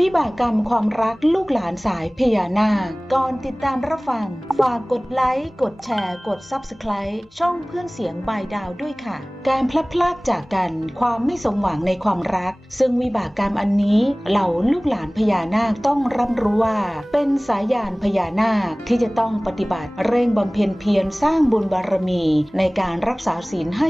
วิบากกรรมความรักลูกหลานสายพญานาคก่อนติดตามรับฟัง ฝากกดไลค์ กดแชร์ กด Subscribe ช่องเพื่อนเสียงบายดาวด้วยค่ะ การพลัดพรากจากกัน ความไม่สมหวังในความรัก ซึ่งวิบากกรรมอันนี้เหล่าลูกหลานพญานาคต้องรับรู้ว่า เป็นสายยานพญานาคที่จะต้องปฏิบัติเร่งบำเพ็ญเพียรสร้างบุญบารมี ในการรักษาศีลให้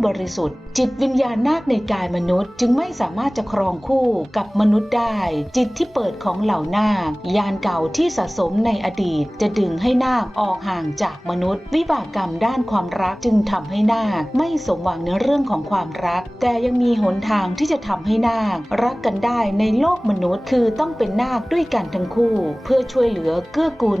บริสุทธิ์ จิตวิญญาณนาคในกายมนุษย์ จึงไม่สามารถจะครองคู่กับมนุษย์ได้ จิตที่ที่เปิดของเหล่านาคยานเก่าที่สะสมในอดีต จะดึงให้นาคออกห่างจากมนุษย์ วิบากกรรมด้านความรักจึงทำให้นาคไม่สมหวังในเรื่องของความรัก แต่ยังมีหนทางที่จะทำให้นาครักกันได้ในโลกมนุษย์ คือต้องเป็นนาคด้วยกันทั้งคู่ เพื่อช่วยเหลือเกื้อกูล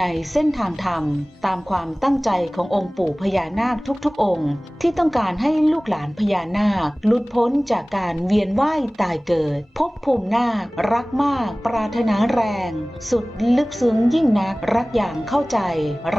ในเส้นทางธรรม ตามความตั้งใจขององค์ปู่พญานาคทุกๆ องค์ ที่ต้องการให้ลูกหลานพญานาคหลุดพ้นจากการเวียนว่ายตายเกิด พบภูมินาครักมากปรารถนาแรง สุดลึกซึ้งยิ่งนัก รักอย่างเข้าใจ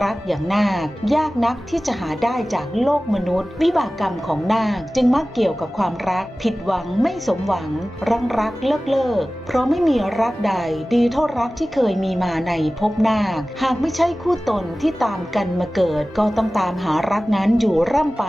รักอย่างนาค ยากนักที่จะหาได้จากโลกมนุษย์ วิบากกรรมของนาคจึงมักเกี่ยวกับความรัก ผิดหวังไม่สมหวัง รังรักเลิกเลิก เพราะไม่มีรักใด ดีเท่ารักที่เคยมีมาในภพนาค หากไม่ใช่คู่ตนที่ตามกันมาเกิด ก็ต้องตามหารักนั้นอยู่ร่ำไป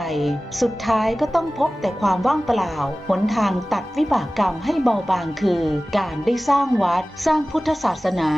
สุดท้ายก็ต้องพบแต่ความว่างเปล่า หนทางตัดวิบากกรรมให้เบาบางคือ การได้สร้างวัดสร้างพุทธศาสนา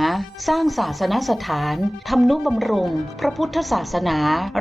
สร้างศาสนสถานทำนุบำรุง พระพุทธศาสนา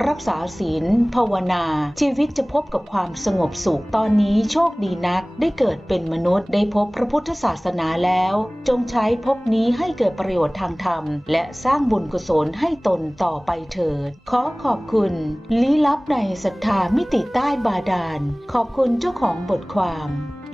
รักษาศีล ภาวนา ชีวิตจะพบกับความสงบสุข ตอนนี้โชคดีนัก ได้เกิดเป็นมนุษย์ ได้พบพระพุทธศาสนาแล้ว จงใช้ภพนี้ให้เกิดประโยชน์ทางธรรม และสร้างบุญกุศลให้ตนต่อไปเถิด ขอขอบคุณ ลี้ลับในศรัทธามิติใต้บาดาล ขอบคุณเจ้าของบทความ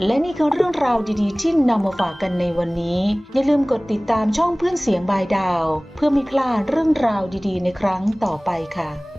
และนี่คือเรื่องราวดีๆ ที่นำมาฝากกันในวันนี้ อย่าลืมกดติดตามช่องเพื่อนเสียงบายดาว เพื่อไม่พลาดเรื่องราวดีๆ ในครั้งต่อไปค่ะ